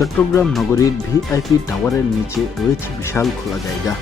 চট্টগ্রাম নগরীর ভিআইপি টাওয়ারের নিচে রয়েছে বিশাল খোলা জায়গা।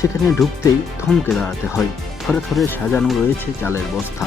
সেখানে ঢুকতেই থমকে দাঁড়াতে হয়। থরে থরে সাজানো রয়েছে চালের বস্তা।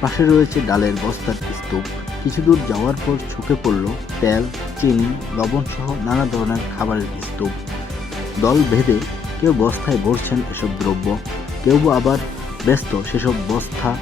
পাশে রয়েছে ডালের বস্তার স্তূপ। কিছু দূর যাওয়ার পর চোখে পড়ল তেল, চিনি, লবণ সহ নানা ধরনের খাবারের স্তূপ। দল ভেদে কেউ বস্তায় ভরছেন এসব দ্রব্য। কেউ আবার ব্যস্ত সেসব বস্তা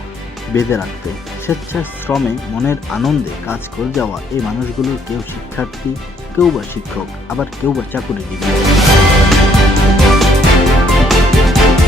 বেঁধে রাখতে। স্বেচ্ছাশ্রমে মনের আনন্দে কাজ করে যাওয়া এই মানুষগুলোর কেউ শিক্ষার্থী কেউ বা শিক্ষক, আবার কেউ বা চাকুরিজীবী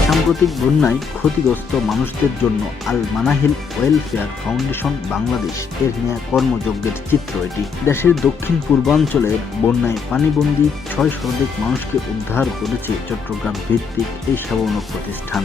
সাম্প্রতিক বন্যায় ক্ষতিগ্রস্ত মানুষদের জন্য আল মানাহিল ওয়েলফেয়ার ফাউন্ডেশন বাংলাদেশ এর নেয়া কর্মযজ্ঞের চিত্র এটি। দেশের দক্ষিণ পূর্বাঞ্চলের বন্যায় পানিবন্দী ছয় শতাধিক মানুষকে উদ্ধার করেছে চট্টগ্রাম ভিত্তিক এই সেবামূলক প্রতিষ্ঠান।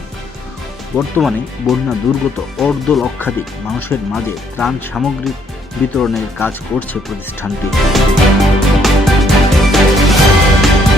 বর্তমানে বন্যা দুর্গত অর্ধ লক্ষাধিক মানুষের মাঝে ত্রাণ সামগ্রী বিতরণের কাজ করছে প্রতিষ্ঠানটি।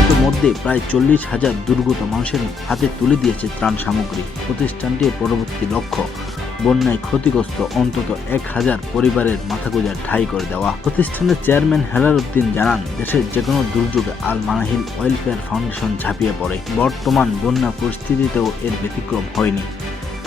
ইতিমধ্যে প্রায় চল্লিশ হাজার দুর্গত মানুষের হাতে তুলে দিয়েছে ত্রাণ সামগ্রী। প্রতিষ্ঠানটির পরবর্তী লক্ষ্য, বন্যায় ক্ষতিগ্রস্ত অন্তত এক হাজার পরিবারের মাথা গোজা ঠাই করে দেওয়া। প্রতিষ্ঠানের চেয়ারম্যান হেলাল উদ্দিন জানান, দেশের যে কোনো দুর্যোগে আল মানাহিল ওয়েলফেয়ার ফাউন্ডেশন ঝাঁপিয়ে পড়ে। বর্তমান বন্যা পরিস্থিতিতেও এর ব্যতিক্রম হয়নি।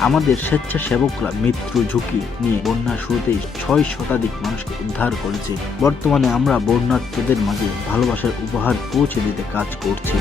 আমাদের স্বেচ্ছাসেবকরা মৃত্যু ঝুঁকি নিয়ে বন্যার শুরুতেই ছয় শতাধিক মানুষকে উদ্ধার করেছে। বর্তমানে আমরা বন্যার্থীদের মাঝে ভালোবাসার উপহার পৌঁছে দিতে কাজ করছি।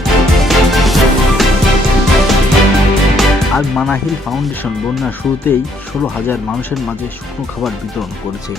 আল মানাহিল ফাউন্ডেশন বন্যার শুরুতেই ষোলো হাজার মানুষের মাঝে শুকনো খাবার বিতরণ করেছে।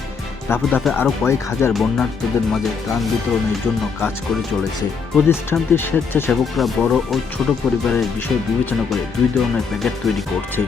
ধাপে ধাপে আরও কয়েক হাজার বন্যার্থীদের মাঝে ত্রাণ বিতরণের জন্য কাজ করে চলেছে। প্রতিষ্ঠানটির স্বেচ্ছাসেবকরা বড় ও ছোট পরিবারের বিষয় বিবেচনা করে দুই ধরনের প্যাকেট তৈরি করছে।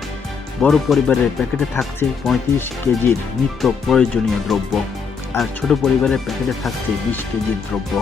বড় পরিবারের প্যাকেটে থাকছে পঁয়ত্রিশ কেজির নিত্য প্রয়োজনীয় দ্রব্য আর ছোট পরিবারের প্যাকেটে থাকছে বিশ কেজির দ্রব্য।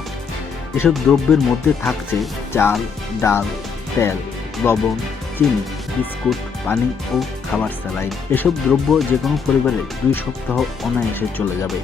এসব দ্রব্যের মধ্যে থাকছে চাল, ডাল, তেল, লবণ, চিনি, বিস্কুট, পানি ও খাবার স্যালাইন। এসব দ্রব্য যে কোনো পরিবারে দুই সপ্তাহ অনায়াসে চলে যাবে।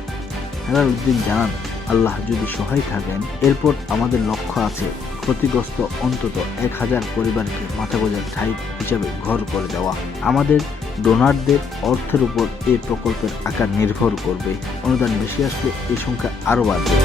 হেলাল উদ্দিন জানান, আল্লাহ যদি সহায় থাকেন, এরপর আমাদের লক্ষ্য আছে ক্ষতিগ্রস্ত অন্তত এক হাজার পরিবারকে মাথা গোজার ঠাই হিসাবে ঘর করে দেওয়া। আমাদের ডোনারদের অর্থের উপর এই প্রকল্পের আকার নির্ভর করবে। অনুদান বেশি আসলে এই সংখ্যা আরও বাড়বে।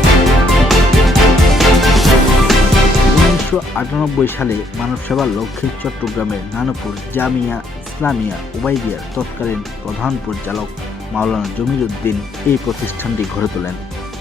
উনিশশো আটানব্বই সালে মানব সেবার লক্ষ্যে চট্টগ্রামের নানপুর জামিয়া ইসলামিয়া ওবাইদিয়ার তৎকালীন প্রধান পরিচালক মাওলানা জমির উদ্দিন এই প্রতিষ্ঠানটি গড়ে তোলেন।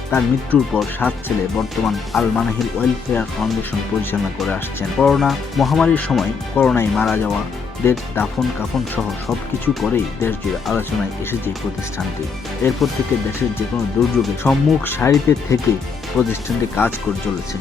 তার মৃত্যুর পর সাত ছেলে বর্তমান আল মানাহিল ওয়েলফেয়ার ফাউন্ডেশন পরিচালনা করে আসছেন। করোনা মহামারীর সময় করোনায় মারা যাওয়া দের দাফন, কাফন সহ সব কিছু করেই দেশ জুড়ে আলোচনায় এসেছে এই প্রতিষ্ঠানটি। এরপর থেকে দেশের যে কোনো দুর্যোগে সম্মুখ সারিতে থেকে প্রতিষ্ঠানটি কাজ করে চলেছে।